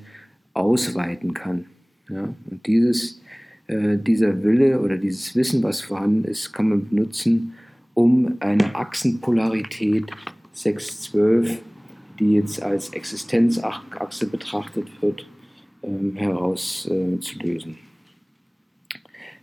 ausweiten kann. Ja? Und dieses, äh, dieser Wille oder dieses Wissen, was vorhanden ist, kann man benutzen, um eine Achsenpolarität 612, die jetzt als Existenzachse betrachtet wird, ähm, herauszulösen.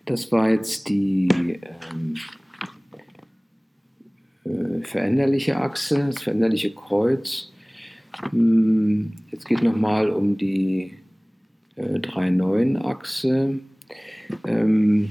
Das war jetzt die ähm, äh, veränderliche Achse, das veränderliche Kreuz. Hm, jetzt geht nochmal um die äh, 3-9-Achse. Ähm,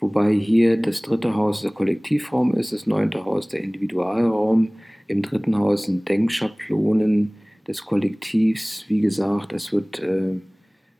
wobei hier das dritte Haus der Kollektivraum ist, das neunte Haus der Individualraum. Im dritten Haus sind Denkschablonen des Kollektivs. Wie gesagt, es wird, äh, äh,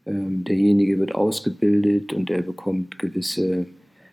derjenige wird ausgebildet und er bekommt gewisse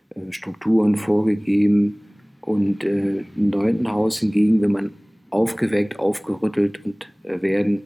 äh, Strukturen vorgegeben. Und äh, im neunten Haus hingegen will man aufgeweckt, aufgerüttelt und, äh, werden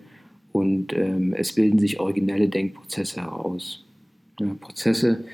und ähm, es bilden sich originelle Denkprozesse heraus. Ja, Prozesse,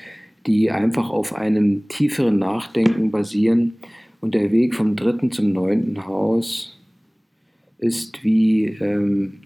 die einfach auf einem tieferen Nachdenken basieren. Und der Weg vom dritten zum neunten Haus ist wie, ähm,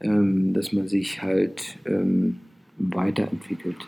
ähm, dass man sich halt ähm, weiterentwickelt.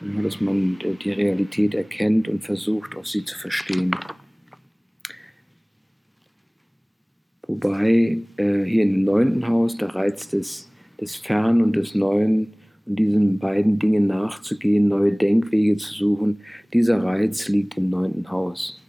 Ja, dass man äh, die Realität erkennt und versucht, auch sie zu verstehen. Wobei äh, hier im neunten Haus der Reiz des, des Fern und des Neuen und diesen beiden Dingen nachzugehen, neue Denkwege zu suchen, dieser Reiz liegt im neunten Haus.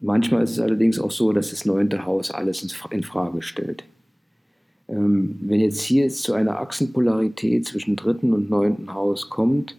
Manchmal ist es allerdings auch so, dass das neunte Haus alles in Frage stellt. Ähm, wenn jetzt hier zu einer Achsenpolarität zwischen dritten und neunten Haus kommt,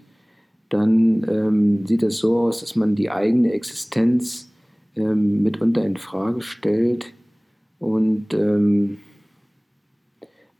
dann ähm, sieht es so aus, dass man die eigene Existenz ähm, mitunter in Frage stellt und ähm,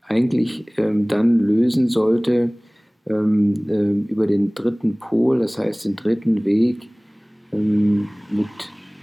eigentlich ähm, dann lösen sollte ähm, äh, über den dritten Pol, das heißt den dritten Weg mit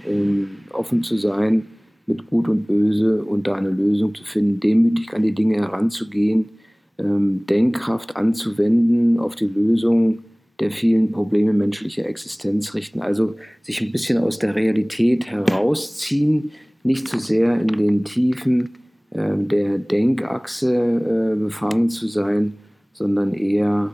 ähm, offen zu sein mit Gut und Böse und da eine Lösung zu finden, demütig an die Dinge heranzugehen, ähm, Denkkraft anzuwenden auf die Lösung der vielen Probleme menschlicher Existenz richten. Also sich ein bisschen aus der Realität herausziehen, nicht zu sehr in den Tiefen äh, der Denkachse äh, befangen zu sein, sondern eher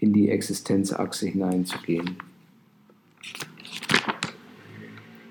in die Existenzachse hineinzugehen.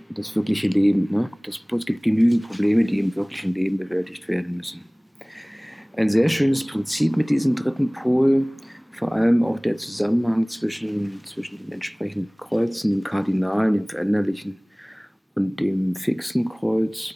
Das wirkliche Leben. Ne? Das, es gibt genügend Probleme, die im wirklichen Leben bewältigt werden müssen. Ein sehr schönes Prinzip mit diesem dritten Pol vor allem auch der Zusammenhang zwischen, zwischen den entsprechenden Kreuzen, dem Kardinalen, dem Veränderlichen und dem fixen Kreuz.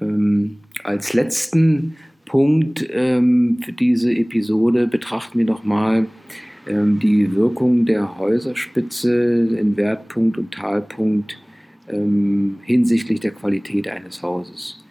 Ähm, als letzten Punkt ähm, für diese Episode betrachten wir nochmal ähm, die Wirkung der Häuserspitze in Wertpunkt und Talpunkt ähm, hinsichtlich der Qualität eines Hauses.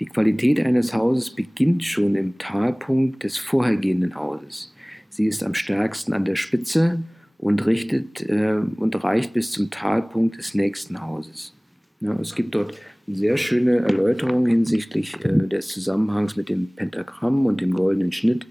Die Qualität eines Hauses beginnt schon im Talpunkt des vorhergehenden Hauses. Sie ist am stärksten an der Spitze und richtet äh, und reicht bis zum Talpunkt des nächsten Hauses. Ja, es gibt dort sehr schöne Erläuterung hinsichtlich äh, des Zusammenhangs mit dem Pentagramm und dem goldenen Schnitt,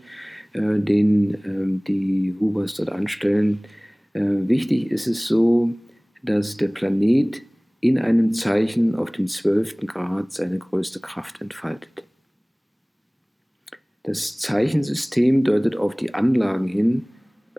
äh, den äh, die Hubers dort anstellen. Äh, wichtig ist es so, dass der Planet in einem Zeichen auf dem zwölften Grad seine größte Kraft entfaltet. Das Zeichensystem deutet auf die Anlagen hin,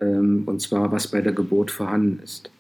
ähm, und zwar was bei der Geburt vorhanden ist.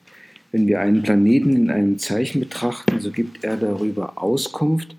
Wenn wir einen Planeten in einem Zeichen betrachten, so gibt er darüber Auskunft,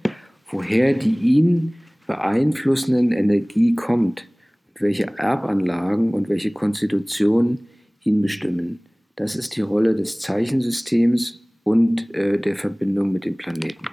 woher die ihn beeinflussenden Energie kommt und welche Erbanlagen und welche Konstitutionen ihn bestimmen. Das ist die Rolle des Zeichensystems und äh, der Verbindung mit dem Planeten.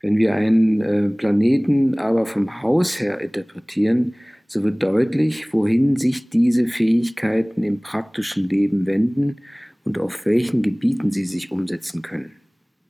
Wenn wir einen äh, Planeten aber vom Haus her interpretieren, so wird deutlich, wohin sich diese Fähigkeiten im praktischen Leben wenden und auf welchen Gebieten sie sich umsetzen können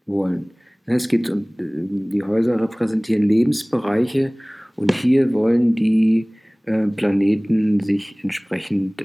wollen. Es geht um, äh, die Häuser repräsentieren Lebensbereiche und hier wollen die äh, Planeten sich entsprechend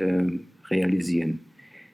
realisieren.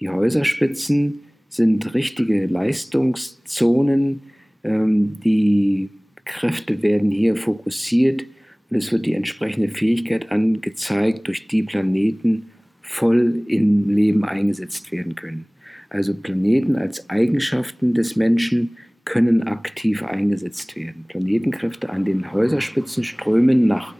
Die Häuserspitzen sind richtige Leistungszonen, ähm, die Kräfte werden hier fokussiert und es wird die entsprechende Fähigkeit angezeigt, durch die Planeten voll im Leben eingesetzt werden können. Also Planeten als Eigenschaften des Menschen können aktiv eingesetzt werden. Planetenkräfte an den Häuserspitzen strömen nach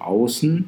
außen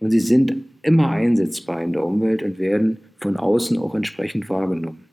und sie sind immer einsetzbar in der Umwelt und werden von außen auch entsprechend wahrgenommen.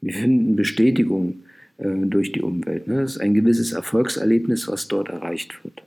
Wir finden Bestätigung äh, durch die Umwelt. Ne? Das ist ein gewisses Erfolgserlebnis, was dort erreicht wird.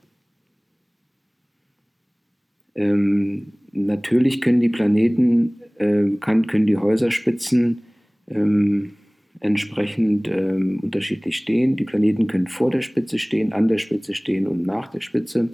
Ähm, natürlich können die Planeten, äh, kann, können die Häuserspitzen ähm, entsprechend ähm, unterschiedlich stehen. Die Planeten können vor der Spitze stehen, an der Spitze stehen und nach der Spitze.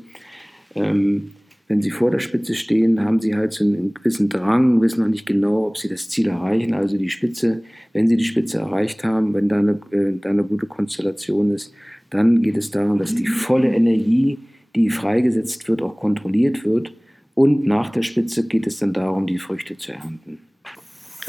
Ähm, wenn sie vor der Spitze stehen, haben sie halt so einen gewissen Drang, wissen noch nicht genau, ob sie das Ziel erreichen. Also die Spitze, wenn sie die Spitze erreicht haben, wenn da eine, äh, da eine gute Konstellation ist, dann geht es darum, dass die volle Energie, die freigesetzt wird, auch kontrolliert wird. Und nach der Spitze geht es dann darum, die Früchte zu ernten.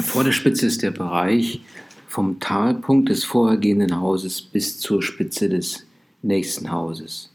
Vor der Spitze ist der Bereich vom Talpunkt des vorhergehenden Hauses bis zur Spitze des nächsten Hauses.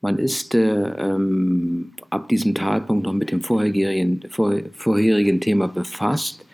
Man ist äh, ähm, ab diesem Talpunkt noch mit dem vorherigen, vor, vorherigen Thema befasst,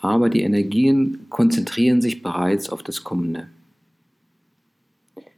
aber die Energien konzentrieren sich bereits auf das Kommende.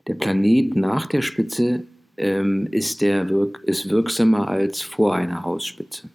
Der Planet nach der Spitze ähm, ist, der wirk ist wirksamer als vor einer Hausspitze.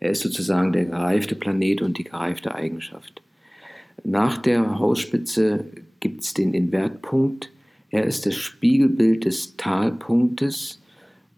Er ist sozusagen der gereifte Planet und die gereifte Eigenschaft. Nach der Hausspitze gibt es den Invertpunkt. Er ist das Spiegelbild des Talpunktes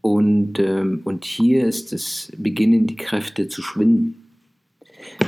und, ähm, und hier ist es, beginnen die Kräfte zu schwinden.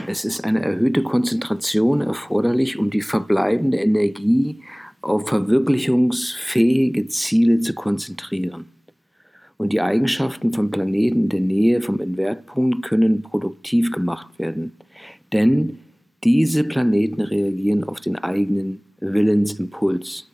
Es ist eine erhöhte Konzentration erforderlich, um die verbleibende Energie auf verwirklichungsfähige Ziele zu konzentrieren. Und die Eigenschaften von Planeten in der Nähe vom Invertpunkt können produktiv gemacht werden. Denn diese Planeten reagieren auf den eigenen Willensimpuls.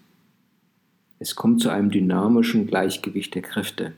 Es kommt zu einem dynamischen Gleichgewicht der Kräfte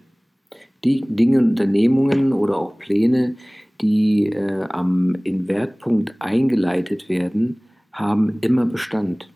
die Dinge, Unternehmungen oder auch Pläne, die äh, am Invertpunkt eingeleitet werden, haben immer Bestand.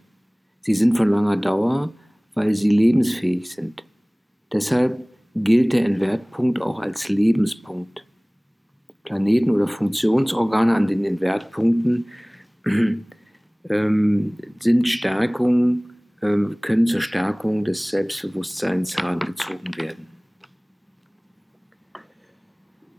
Sie sind von langer Dauer, weil sie lebensfähig sind. Deshalb gilt der Invertpunkt auch als Lebenspunkt. Planeten oder Funktionsorgane an den Invertpunkten ähm, sind Stärkungen, äh, können zur Stärkung des Selbstbewusstseins herangezogen werden.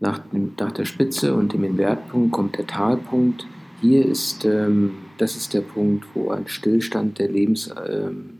Nach, nach, der Spitze und dem Invertpunkt kommt der Talpunkt. Hier ist, ähm, das ist der Punkt, wo ein Stillstand der Lebens, ähm,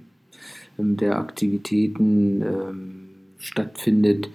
der Aktivitäten ähm, stattfindet.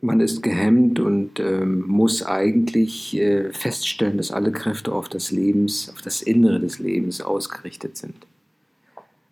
Man ist gehemmt und ähm, muss eigentlich äh, feststellen, dass alle Kräfte auf das Lebens, auf das Innere des Lebens ausgerichtet sind.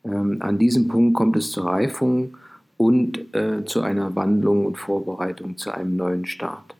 Ähm, an diesem Punkt kommt es zur Reifung und äh, zu einer Wandlung und Vorbereitung zu einem neuen Start.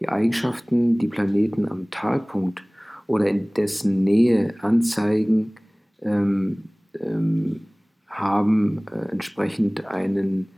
Die Eigenschaften, die Planeten am Talpunkt oder in dessen Nähe anzeigen, ähm, ähm, haben äh, entsprechend einen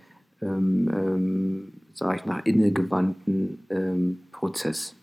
ähm, ähm, sage ich, nach innen gewandten ähm, Prozess.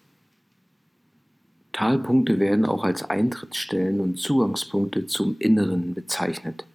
Talpunkte werden auch als Eintrittsstellen und Zugangspunkte zum Inneren bezeichnet.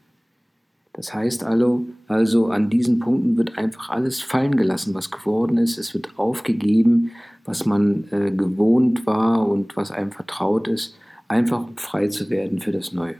Das heißt also, also an diesen Punkten wird einfach alles fallen gelassen, was geworden ist. Es wird aufgegeben, was man äh, gewohnt war und was einem vertraut ist, einfach um frei zu werden für das Neue.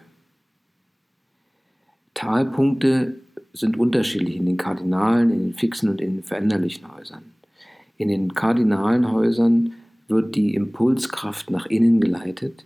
Talpunkte sind unterschiedlich in den kardinalen, in den fixen und in den veränderlichen Häusern. In den kardinalen Häusern wird die Impulskraft nach innen geleitet.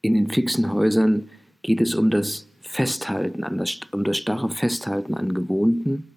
In den fixen Häusern geht es um das Festhalten, um das starre Festhalten an Gewohnten.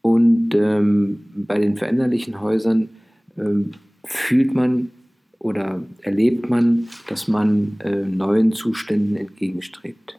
Und ähm, bei den veränderlichen Häusern ähm, fühlt man oder erlebt man, dass man äh, neuen Zuständen entgegenstrebt.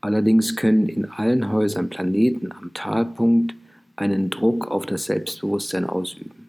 Allerdings können in allen Häusern Planeten am Talpunkt einen Druck auf das Selbstbewusstsein ausüben.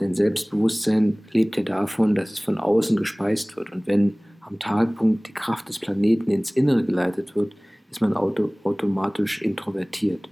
Denn Selbstbewusstsein lebt ja davon, dass es von außen gespeist wird. Und wenn am Talpunkt die Kraft des Planeten ins Innere geleitet wird, ist man auto automatisch introvertiert.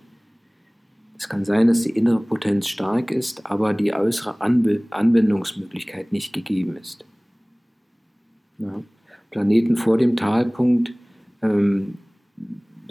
Es kann sein, dass die innere Potenz stark ist, aber die äußere Anw Anwendungsmöglichkeit nicht gegeben ist. Ja. Planeten vor dem Talpunkt ähm,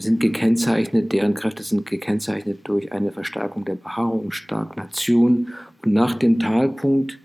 sind gekennzeichnet, deren Kräfte sind gekennzeichnet durch eine Verstärkung der Behaarung, Stagnation. Und nach dem Talpunkt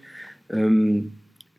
ähm,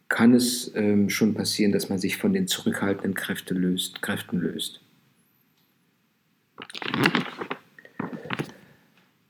kann es ähm, schon passieren, dass man sich von den zurückhaltenden Kräfte löst, Kräften löst.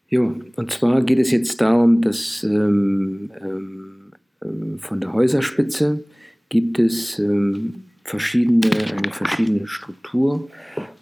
Jo, und zwar geht es jetzt darum, dass ähm, ähm, ähm von der Häuserspitze gibt es ähm, verschiedene, eine verschiedene Struktur.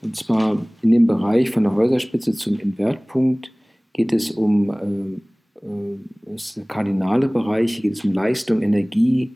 Und zwar in dem Bereich von der Häuserspitze zum Invertpunkt geht es um äh, äh, das kardinale Bereich, geht es um Leistung, Energie,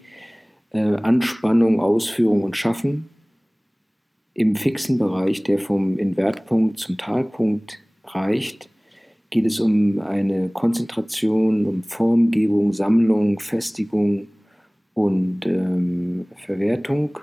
äh, Anspannung, Ausführung und Schaffen. Im fixen Bereich, der vom Invertpunkt zum Talpunkt reicht, geht es um eine Konzentration, um Formgebung, Sammlung, Festigung und ähm, Verwertung.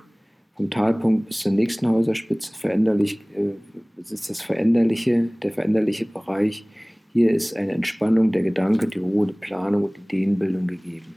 Vom Talpunkt bis zur nächsten Häuserspitze veränderlich, äh, ist das Veränderliche, der veränderliche Bereich. Hier ist eine Entspannung der Gedanke, die Ruhe, die Planung und Ideenbildung gegeben.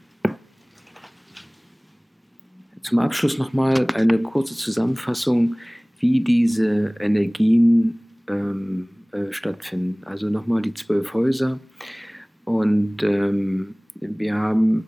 Zum Abschluss nochmal eine kurze Zusammenfassung, wie diese Energien ähm, äh, stattfinden. Also nochmal die zwölf Häuser. Und ähm, wir haben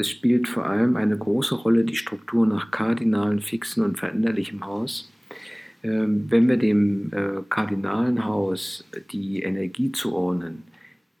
es spielt vor allem eine große Rolle die Struktur nach kardinalen, fixen und veränderlichem Haus. Ähm, wenn wir dem äh, kardinalen Haus die Energie zuordnen,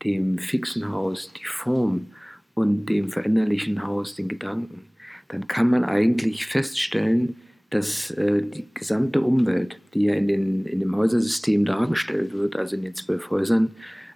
dem fixen Haus die Form und dem veränderlichen Haus den Gedanken, dann kann man eigentlich feststellen, dass äh, die gesamte Umwelt, die ja in, den, in dem Häusersystem dargestellt wird, also in den zwölf Häusern,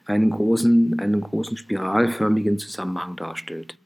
einen großen, einen großen spiralförmigen Zusammenhang darstellt.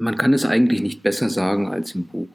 Man kann es eigentlich nicht besser sagen als im Buch.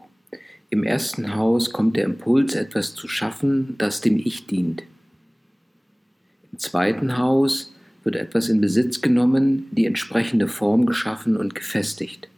Im ersten Haus kommt der Impuls, etwas zu schaffen, das dem Ich dient. Im zweiten Haus wird etwas in Besitz genommen, die entsprechende Form geschaffen und gefestigt.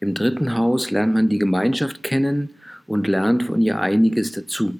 Im dritten Haus lernt man die Gemeinschaft kennen und lernt von ihr einiges dazu.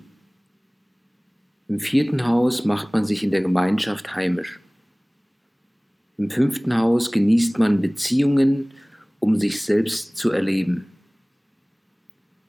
Im vierten Haus macht man sich in der Gemeinschaft heimisch. Im fünften Haus genießt man Beziehungen um sich selbst zu erleben.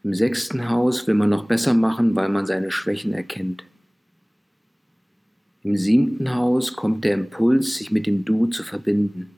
Im sechsten Haus will man noch besser machen, weil man seine Schwächen erkennt. Im siebten Haus kommt der Impuls, sich mit dem Du zu verbinden.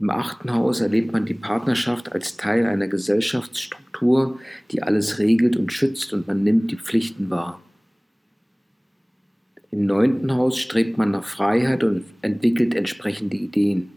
Im achten Haus erlebt man die Partnerschaft als Teil einer Gesellschaftsstruktur, die alles regelt und schützt und man nimmt die Pflichten wahr. Im neunten Haus strebt man nach Freiheit und entwickelt entsprechende Ideen.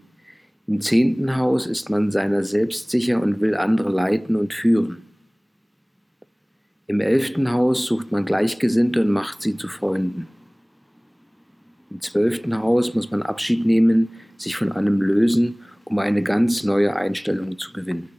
Im zehnten Haus ist man seiner selbst sicher und will andere leiten und führen. Im elften Haus sucht man Gleichgesinnte und macht sie zu Freunden. Im zwölften Haus muss man Abschied nehmen, sich von allem lösen um eine ganz neue Einstellung zu gewinnen.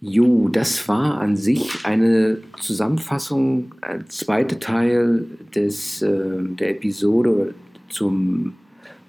Jo, das war an sich eine Zusammenfassung, ein zweiter Teil des, äh, der Episode zum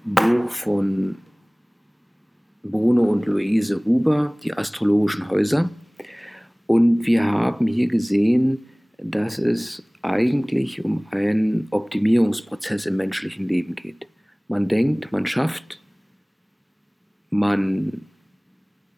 Buch von Bruno und Luise Huber, die astrologischen Häuser. Und wir haben hier gesehen, dass es eigentlich um einen Optimierungsprozess im menschlichen Leben geht. Man denkt, man schafft, man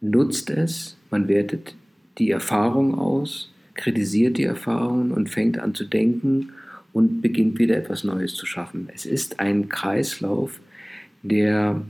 nutzt es, man wertet die Erfahrung aus, kritisiert die Erfahrungen und fängt an zu denken und beginnt wieder etwas Neues zu schaffen. Es ist ein Kreislauf, der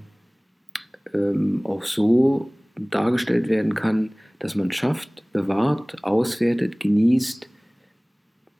ähm, auch so dargestellt werden kann, dass man schafft, bewahrt, auswertet, genießt,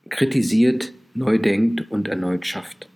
kritisiert, neu denkt und erneut schafft.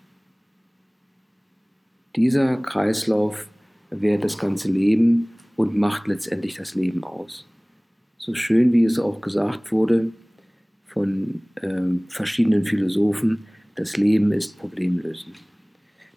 Dieser Kreislauf währt das ganze Leben und macht letztendlich das Leben aus. So schön wie es auch gesagt wurde von äh, verschiedenen Philosophen, das Leben ist Problemlösen.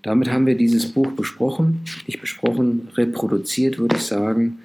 Damit haben wir dieses Buch besprochen, nicht besprochen, reproduziert, würde ich sagen,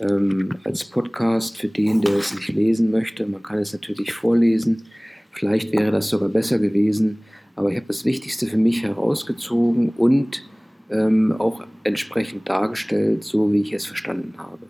ähm, als Podcast für den, der es nicht lesen möchte. Man kann es natürlich vorlesen. Vielleicht wäre das sogar besser gewesen, aber ich habe das Wichtigste für mich herausgezogen und ähm, auch entsprechend dargestellt, so wie ich es verstanden habe.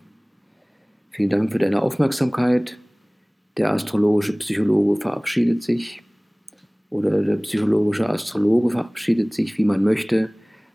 Vielen Dank für deine Aufmerksamkeit. Der astrologische Psychologe verabschiedet sich oder der psychologische Astrologe verabschiedet sich, wie man möchte.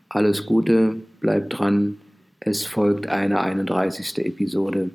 Alles Gute, bleibt dran. Es folgt eine 31. Episode.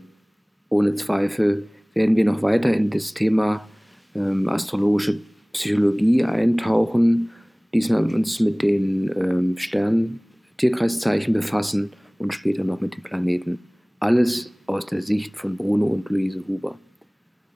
Ohne Zweifel werden wir noch weiter in das Thema ähm, astrologische Psychologie eintauchen, diesmal uns mit den ähm, Sternen, Tierkreiszeichen befassen und später noch mit den Planeten. Alles aus der Sicht von Bruno und Luise Huber.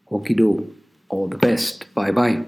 Hokido, all the best, bye bye.